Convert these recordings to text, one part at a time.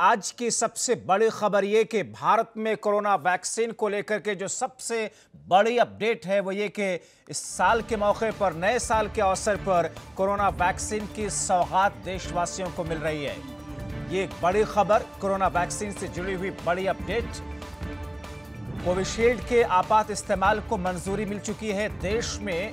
आज की सबसे बड़ी खबर ये कि भारत में कोरोना वैक्सीन को लेकर के जो सबसे बड़ी अपडेट है वो ये कि इस साल के मौके पर, नए साल के अवसर पर कोरोना वैक्सीन की सौगात देशवासियों को मिल रही है। ये एक बड़ी खबर, कोरोना वैक्सीन से जुड़ी हुई बड़ी अपडेट। कोविशील्ड के आपात इस्तेमाल को मंजूरी मिल चुकी है। देश में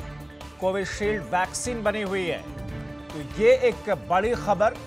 कोविशील्ड वैक्सीन बनी हुई है। तो ये एक बड़ी खबर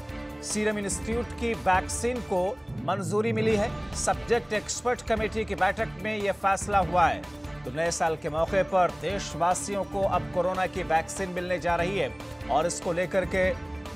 सीरम इंस्टीट्यूट की वैक्सीन को मंजूरी मिली है। सब्जेक्ट एक्सपर्ट कमेटी की बैठक में यह फैसला हुआ है। तो नए साल के मौके पर देशवासियों को अब कोरोना की वैक्सीन मिलने जा रही है और इसको लेकर के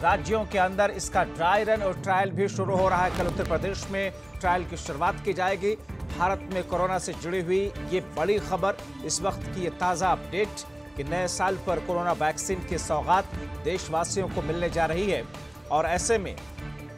राज्यों के अंदर इसका ड्राई रन और ट्रायल भी शुरू हो रहा है। कल उत्तर प्रदेश में ट्रायल की शुरुआत की जाएगी। भारत में कोरोना से जुड़ी हुई ये बड़ी खबर, इस वक्त की ये ताज़ा अपडेट कि नए साल पर कोरोना वैक्सीन की सौगात देशवासियों को मिलने जा रही है। और ऐसे में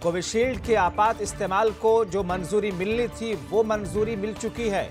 कोविशील्ड के आपात इस्तेमाल को जो मंजूरी मिलनी थी, वो मंजूरी मिल चुकी है।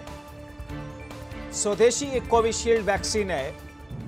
स्वदेशी एक कोविशील्ड वैक्सीन है,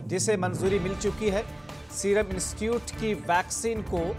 जिसे मंजूरी मिल चुकी है। सीरम इंस्टीट्यूट की वैक्सीन को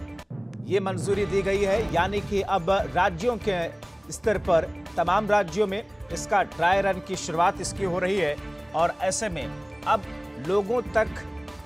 ये मंजूरी दी गई है, यानी कि अब राज्यों के स्तर पर, तमाम राज्यों में इसका ड्राई रन की शुरुआत इसकी हो रही है। और ऐसे में अब लोगों तक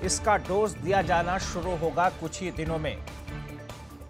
इसका डोज दिया जाना शुरू होगा कुछ ही दिनों में।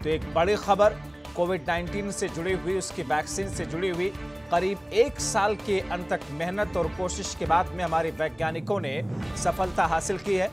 तो एक बड़ी खबर कोविड 19 से जुड़ी हुई, उसकी वैक्सीन से जुड़ी हुई, करीब एक साल के अंत तक मेहनत और कोशिश के बाद में हमारे वैज्ञानिकों ने सफलता हासिल की है।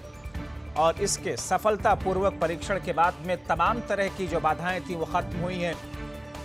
और इसके सफलतापूर्वक परीक्षण के बाद में तमाम तरह की जो बाधाएँ थी, वो खत्म हुई हैं।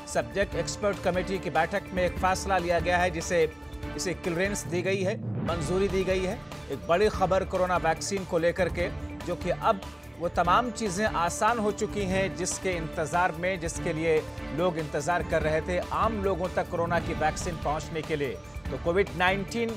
सब्जेक्ट एक्सपर्ट कमेटी की बैठक में एक फैसला लिया गया है, जिसे, इसे क्लियरेंस दी गई है, मंजूरी दी गई है। एक बड़ी खबर कोरोना वैक्सीन को लेकर के, जो कि अब वो तमाम चीज़ें आसान हो चुकी हैं जिसके इंतज़ार में, जिसके लिए लोग इंतज़ार कर रहे थे आम लोगों तक कोरोना की वैक्सीन पहुँचने के लिए। तो कोविड 19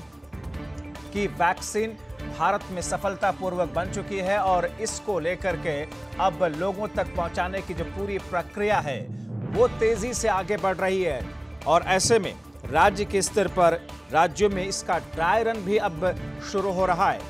की वैक्सीन भारत में सफलतापूर्वक बन चुकी है और इसको लेकर के अब लोगों तक पहुँचाने की जो पूरी प्रक्रिया है, वो तेज़ी से आगे बढ़ रही है। और ऐसे में राज्य के स्तर पर राज्यों में इसका ड्राई रन भी अब शुरू हो रहा है।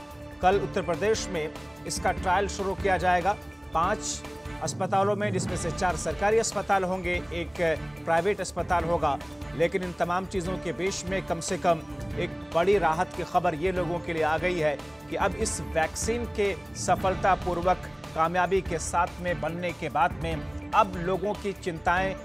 कल उत्तर प्रदेश में इसका ट्रायल शुरू किया जाएगा। पाँच अस्पतालों में, जिसमें से चार सरकारी अस्पताल होंगे, एक प्राइवेट अस्पताल होगा। लेकिन इन तमाम चीज़ों के बीच में कम से कम एक बड़ी राहत की खबर ये लोगों के लिए आ गई है कि अब इस वैक्सीन के सफलतापूर्वक, कामयाबी के साथ में, बनने के बाद में, अब लोगों की चिंताएँ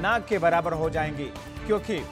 ना के बराबर हो जाएँगी। क्योंकि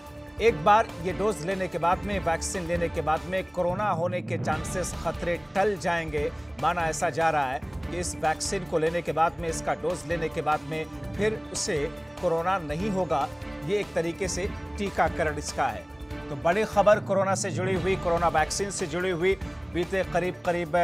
एक बार ये डोज लेने के बाद में, वैक्सीन लेने के बाद में कोरोना होने के चांसेस खतरे टल जाएँगे, माना ऐसा जा रहा है कि इस वैक्सीन को लेने के बाद में, इसका डोज लेने के बाद में फिर उसे कोरोना नहीं होगा, ये एक तरीके से टीकाकरण इसका है। तो बड़ी खबर कोरोना से जुड़ी हुई, कोरोना वैक्सीन से जुड़ी हुई, बीते करीब करीब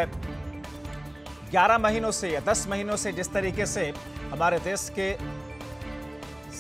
11 महीनों से या 10 महीनों से जिस तरीके से हमारे देश के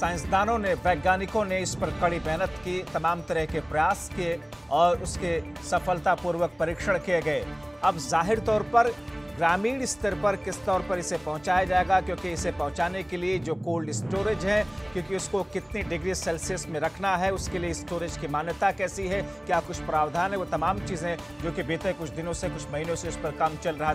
साइंसदानों ने, वैज्ञानिकों ने इस पर कड़ी मेहनत की, तमाम तरह के प्रयास किए और उसके सफलतापूर्वक परीक्षण किए गए। अब ज़ाहिर तौर पर ग्रामीण स्तर पर किस तौर पर इसे पहुँचाया जाएगा? क्योंकि इसे पहुँचाने के लिए जो कोल्ड स्टोरेज है, क्योंकि उसको कितनी डिग्री सेल्सियस में रखना है, उसके लिए स्टोरेज की मान्यता कैसी है, क्या कुछ प्रावधान है, वो तमाम चीज़ें जो कि बीते कुछ दिनों से, कुछ महीनों से उस पर काम चल रहा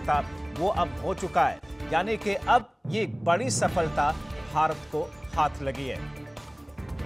था, वो अब हो चुका है। यानी कि अब ये बड़ी सफलता भारत को हाथ लगी है।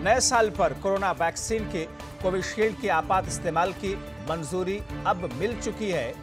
नए साल पर कोरोना वैक्सीन के कोविशील्ड के आपात इस्तेमाल की मंजूरी अब मिल चुकी है।